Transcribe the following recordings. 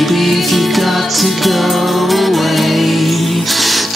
Baby, if you got to go away,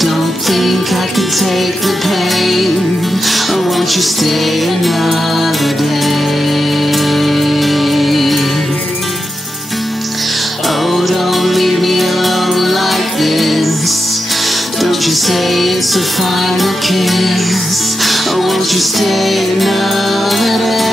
don't think I can take the pain. Or won't you stay another day? Oh, don't leave me alone like this. Don't you say it's a final kiss. Or won't you stay another day?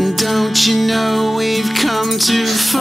Don't you know we've come too far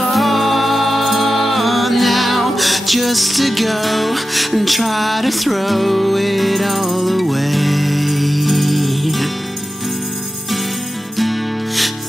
now just to go and try to throw it all away?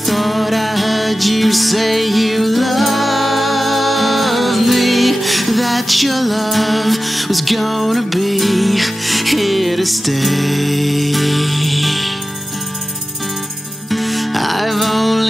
Thought I heard you say you love me, that your love was gonna be here to stay.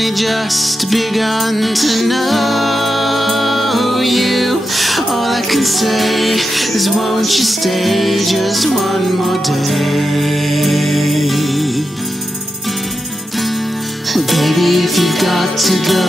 Only just begun to know you. All I can say is, won't you stay just one more day? Baby, if you've got to go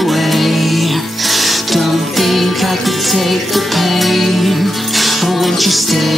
away, don't think I could take the pain. Or won't you stay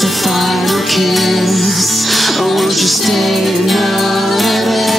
it's the final kiss. Or won't you stay another day?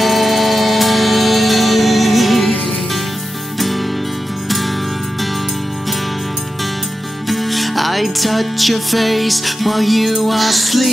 I touch your face while you are sleeping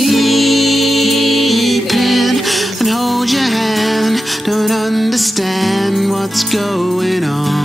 and hold your hand. Don't understand what's going on.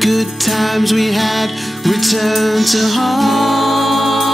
Good times we had return to haunt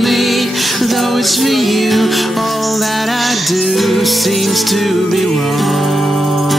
me. Though it's for you, all that I do seems to be wrong.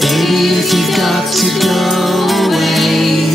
Baby, if you've got to go away,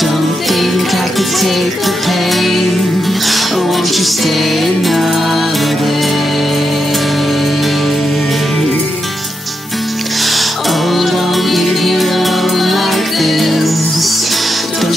don't think I could take the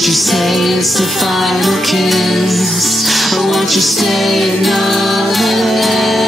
you say it's the final kiss. Or won't you stay another day?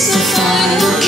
Leave me alone